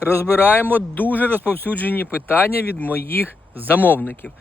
Розбираємо дуже розповсюджені питання від моїх замовників.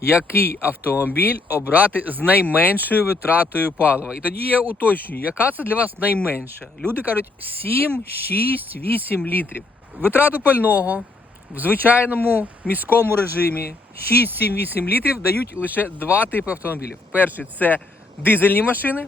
Який автомобіль обрати з найменшою витратою палива? І тоді я уточнюю, яка це для вас найменша? Люди кажуть 7, 6, 8 літрів. Витрату пального в звичайному міському режимі 6, 7, 8 літрів дають лише два типи автомобілів. Перший це дизельні машини,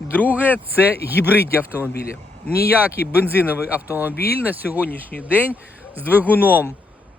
друге це гібридні автомобілі. Ніякий бензиновий автомобіль на сьогоднішній день з двигуном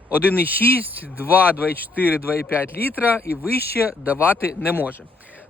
1,6, 2, 2,4, 2,5 літра і вище давати не може.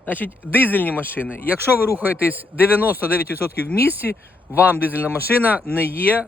Значить, дизельні машини. Якщо ви рухаєтесь 99% в місті, вам дизельна машина не є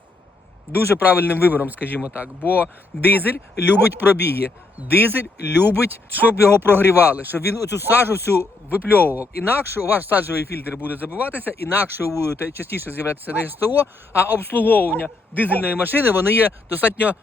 дуже правильним вибором, скажімо так. Бо дизель любить пробіги. Дизель любить, щоб його прогрівали, щоб він оцю сажу всю випльовував. Інакше у вас саджовий фільтр буде забиватися, інакше ви будете частіше з'являтися на СТО, а обслуговування дизельної машини вони є достатньо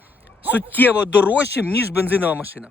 суттєво дорожчим, ніж бензинова машина.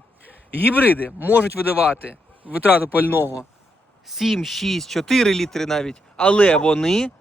Гібриди можуть видавати витрату пального 7, 6, 4 літри навіть, але вони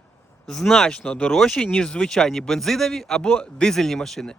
значно дорожчі, ніж звичайні бензинові або дизельні машини.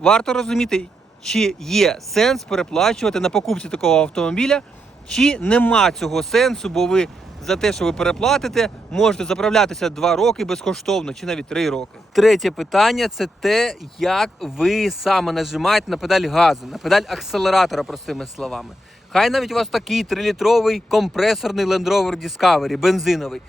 Варто розуміти, чи є сенс переплачувати на покупці такого автомобіля, чи нема цього сенсу, бо ви за те, що ви переплатите, можете заправлятися 2 роки безкоштовно, чи навіть 3 роки. Третє питання це те, як ви саме нажимаєте на педаль газу, на педаль акселератора, простими словами. Хай навіть у вас такий 3-літровий компресорний Land Rover Discovery, бензиновий.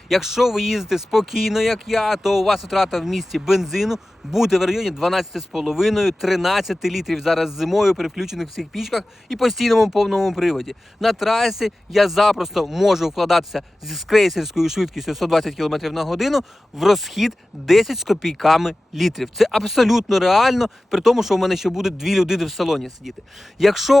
Якщо ви їздите спокійно, як я, то у вас втрата в місті бензину буде в районі 12,5-13 літрів зараз зимою при включених всіх пічках і постійному повному приводі. На трасі я запросто можу вкладатися з крейсерською швидкістю 120 км на годину в розхід 10 з копійками літрів. Це абсолютно реально, при тому, що у мене ще будуть дві людини в салоні сидіти. Якщо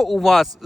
у вас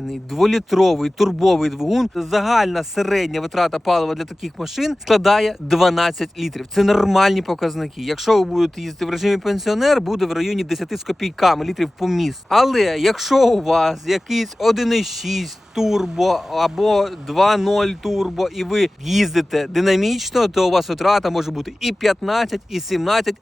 звичайний дволітровий турбовий двигун, загальна середня витрата палива для таких машин складає 12 літрів. Це нормальні показники. Якщо ви будете їздити в режимі пенсіонер, буде в районі 10 з копійками літрів по місту. Але якщо у вас якийсь 1,6 турбо або 2.0 турбо, і ви їздите динамічно, то у вас витрата може бути і 15, і 17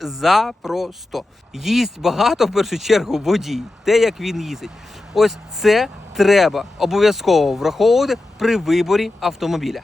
запросто. Їсть багато в першу чергу водій, те, як він їздить. Ось це треба обов'язково враховувати при виборі автомобіля.